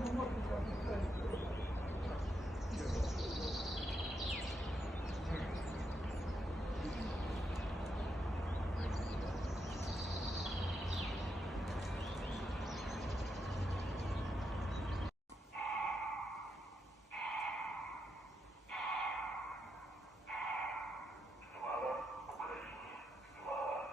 よろしくお願いします。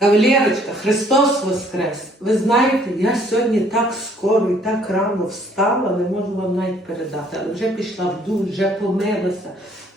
Кавалерочка, Христос Воскрес! Ви знаєте, я сьогодні так скоро і так рано встала, не можу вам навіть передати, але вже пішла в душ, вже помилася.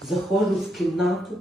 Заходжу в кімнату,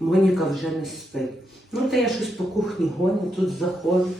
Моніка вже не спить. Ну, та я щось по кухні гоню, тут заходжу.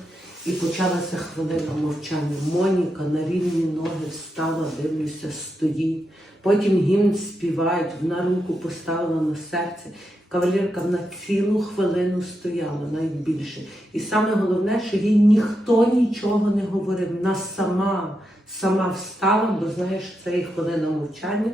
І почалася хвилина мовчання. Моніка на рівні ноги встала, дивлюся, стоїть. Потім гімн співають, вона руку поставила на серце. Кавалерка на цілу хвилину стояла, навіть більше. І саме головне, що їй ніхто нічого не говорив. Вона сама, сама встала, бо знаєш, це і хвилина мовчання,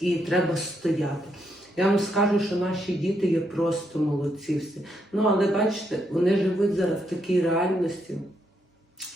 і треба стояти. Я вам скажу, що наші діти є просто молодці всі. Ну, але бачите, вони живуть зараз в такій реальності,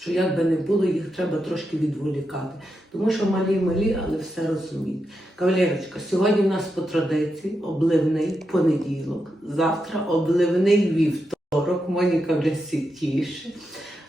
що як би не було, їх треба трошки відволікати. Тому що малі малі, але все розуміють. Кавалерочка, сьогодні в нас по традиції обливний понеділок, завтра обливний вівторок, Моніка вже всі тіше.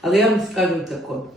Але я вам скажу тако.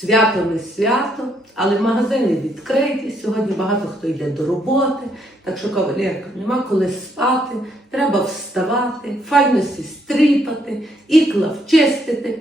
Свято не свято, але магазини відкриті. Сьогодні багато хто йде до роботи. Так що, кавалерка, нема коли спати, треба вставати, файно сі стріпати, ікла вчистити,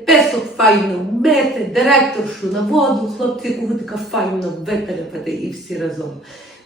файно вмити, директоршу на воду, хлопці кугутика файно витерпати і всі разом.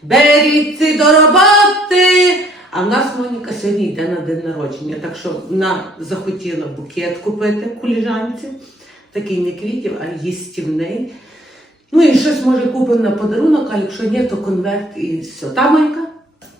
Беріться до роботи! А в нас Моніка сьогодні йде на день народження, так що вона захотіла букет купити куліжанці такий не квітів, а їстівний. Ну і щось може купимо на подарунок, а якщо ні, то конверт і все. Та Монька?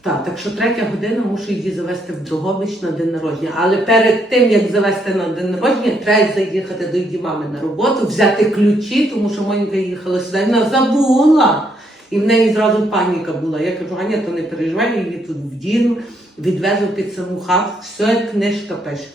Так, так що третя година мушу її завести в Дрогобич на день народження. Але перед тим, як завести на день народження, треба заїхати до її мами на роботу, взяти ключі, тому що Монька їхала сюди, вона забула. І в неї зразу паніка була. Я кажу, Аня, то не переживай, я її тут вдіну, відвезу під саму хату, все книжка пише.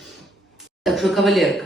Так що, кавалерка,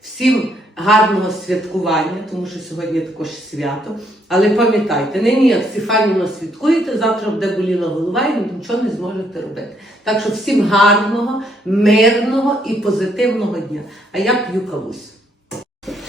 всім гарного святкування, тому що сьогодні також свято. Але пам'ятайте, нині як Стефанівна святкуєте, завтра буде боліла голова і ви нічого не зможете робити. Так що всім гарного, мирного і позитивного дня. А я п'ю кавусь.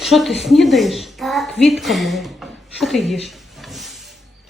Що ти снідаєш? Так. Квітка моя. Що ти їш?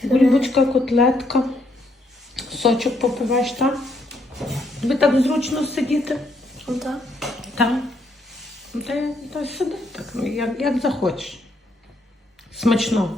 Бульбочка, котлетка. Сочок попиваєш, так? Тобі так зручно сидіти? Так. Так. Та, та сиди так, ну, як, як захочеш. Смачно.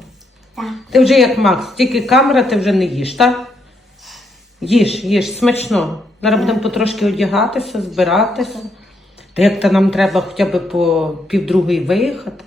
Так. Ти вже як Макс, тільки камера, ти вже не їш, так? Їж, їж, смачно. Зараз будемо потрошки одягатися, збиратися. Та як то нам треба хоча б по півдругої виїхати.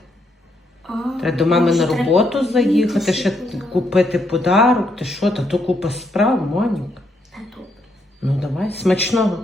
А, Треба до мами на роботу заїхати, ще купити подарок. Ти що, та то купа справ, Монік. Ну давай, смачного.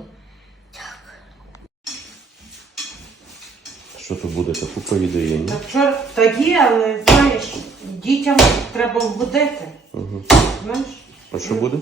Що то буде? Та купа відео Та що, та є, але знаєш, дітям треба вбудити. Угу. Знаєш? А що буде?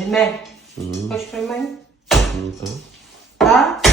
Ремень. Угу. Хочеш ремень? Ну, так. Так?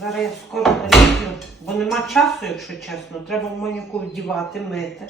Зараз я скоро наліплю, бо нема часу, якщо чесно. Треба Моніку вдівати, мити.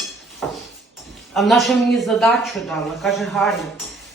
А вона ще мені задачу дала, каже Галя,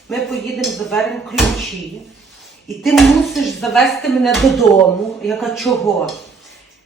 ми поїдемо, заберемо ключі, і ти мусиш завести мене додому. Я кажу, чого?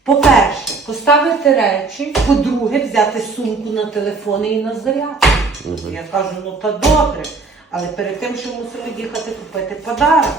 По-перше, поставити речі, по-друге, взяти сумку на телефон і на зарядку. Мгм. Я кажу, ну та добре. Але перед тим, що мусимо їхати купити подарок.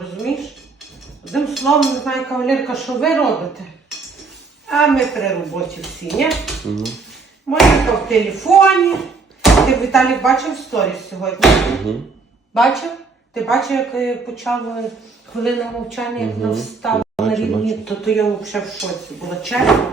Розумієш? Одним словом, не знаю, кавалерка, що ви робите. А ми при роботі всі, ні? Угу. Моніка в телефоні. Ти Віталік бачив сторіс сьогодні? Угу. Бачив? Ти бачив, як е, почала хвилина мовчання, як вона Мгм. встала на Бачу, рівні, бачу. то, то я взагалі в шоці була чесно.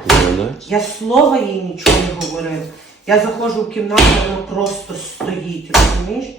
Я слова їй нічого не говорила. Я заходжу в кімнату, вона просто стоїть, розумієш?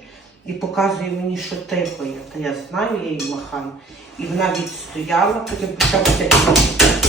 І показує мені, що тихо є. Та я знаю, я її махаю. І вона відстояла, потім почався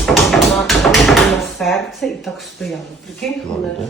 вона на серце і так стояла. Прикинь? Молодець.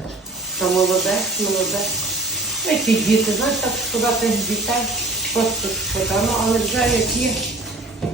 Та молодець, молодець. Ну, ті діти, знаєш, так шкода тих дітей, просто шкода. Ну, але вже як є,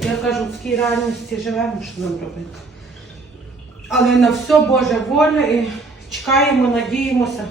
я кажу, в такій реальності живемо, що нам робити. Але на все Божа воля і чекаємо, надіємося,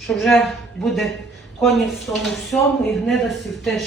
що вже буде конець тому всьому і гнидасів теж.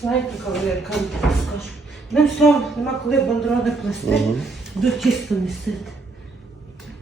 Знаєте, кавалерка, я скажу. Одним словом, нема коли бандрони плести, Мгм. до тісто містити.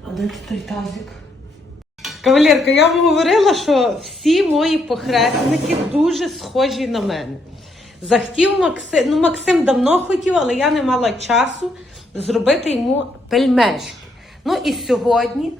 А де той тазик? Кавалерка, я вам говорила, що всі мої похресники дуже схожі на мене. Захотів Максим, ну Максим давно хотів, але я не мала часу зробити йому пельмешки. Ну і сьогодні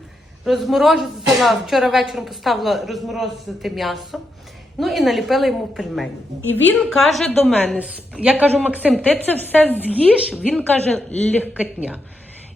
розморозила, вчора вечором поставила розморозити м'ясо. Ну і наліпила йому пельмені. І він каже до мене: я кажу, Максим, ти це все з'їш? Він каже, легкотня.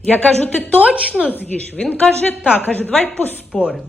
Я кажу, ти точно з'їш? Він каже, так. Каже, давай поспоримо.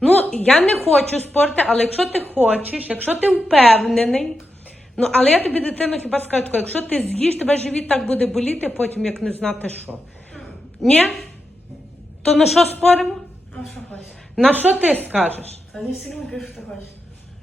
Ну, я не хочу спорити, але якщо ти хочеш, якщо ти впевнений, ну але я тобі, дитино, хіба скажу таке, якщо ти з'їш, тебе живіт так буде боліти, потім як не знати що. Ні? То на що споримо? А що хочеш? На що ти скажеш? Та не сильно кажу, що ти хочеш.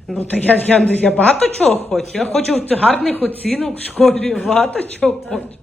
Ну, та я, я, я багато чого хочу. Я хочу гарних оцінок в школі, я багато чого Так. хочу.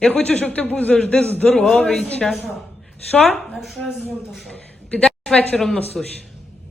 Я хочу, щоб ти був завжди здоровий. Якщо я з'їм, то Що? що? Якщо я з'їм, то що? Підеш вечором на суші.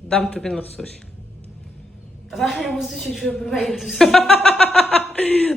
Дам тобі на суші. Та так я можу якщо я прибаю, то всі.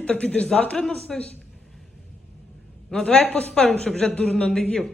То підеш завтра на суші? Ну давай поспоримо, щоб вже дурно не їв.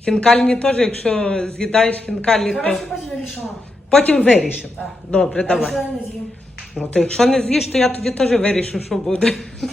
Хінкальні теж, якщо з'їдаєш хінкалі, то Коротше, потім вирішимо. потім вирішимо. Так. Добре, А давай. якщо я не з'їм? Ну, то якщо не з'їш, то я тоді теж вирішу, що буде.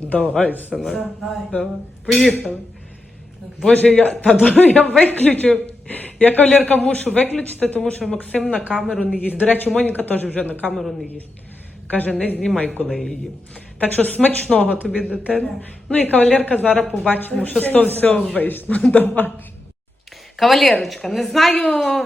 Давай, синок. Все, давай. Давай. Поїхали. Боже, я, та, я виключу. Я кавалерка мушу виключити, тому що Максим на камеру не їсть. До речі, Моніка теж вже на камеру не їсть. Каже, не знімай, коли я їм. Так що смачного тобі, дитина. Ну і кавалерка зараз побачимо, що з того всього вийшло. Давай. Кавалерочка, не знаю,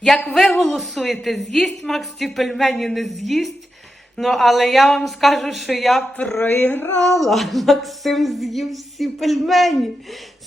як ви голосуєте, з'їсть Макс ті пельмені, не з'їсть. Ну, але я вам скажу, що я програла. Максим з'їв всі пельмені.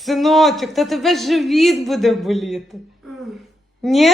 Синочок, та тебе живіт буде боліти. М. Ні?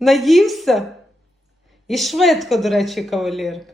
Наївся? І швидко, до речі, кавалерка.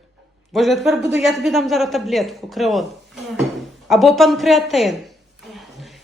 Боже, тепер буду, я тобі дам зараз таблетку, креон. Ні. Або панкреатин.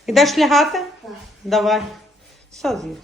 Ідеш лягати? Так. Давай. Все з'їв.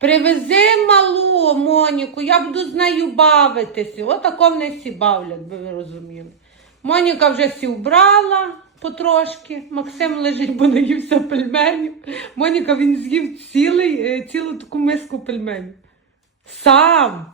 Привези малу Моніку, я буду з нею бавитися. Отако вони всі бавлять, би ви розуміли. Моніка вже всі вбрала потрошки. Максим лежить, бо наївся пельменів. Моніка він з'їв цілий, е, цілу таку миску пельменів. Сам.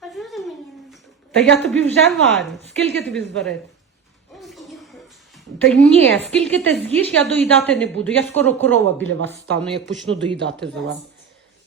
А чого ти мені не? Та я тобі вже варю. Скільки тобі зварити? Та ні, скільки ти з'їш, я доїдати не буду. Я скоро корова біля вас стану, як почну доїдати за вами.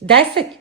Десять?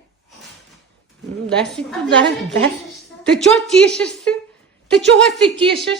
Ну, Десять, то десять. Ти чого тішишся? Ти чогось ти тішиш?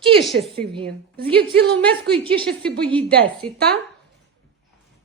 Тішишся він. З'їв цілу миску і тішишся, бо їй десять, так?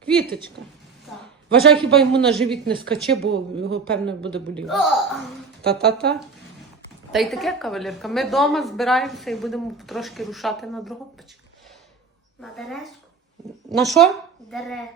Квіточка. Так. Вважай, хіба йому на живіт не скаче, бо його певно буде боліти. Та-та-та. Та й таке, кавалерка. Ми вдома збираємося і будемо трошки рушати на Дрогобич. На Дереску. На що? Дере.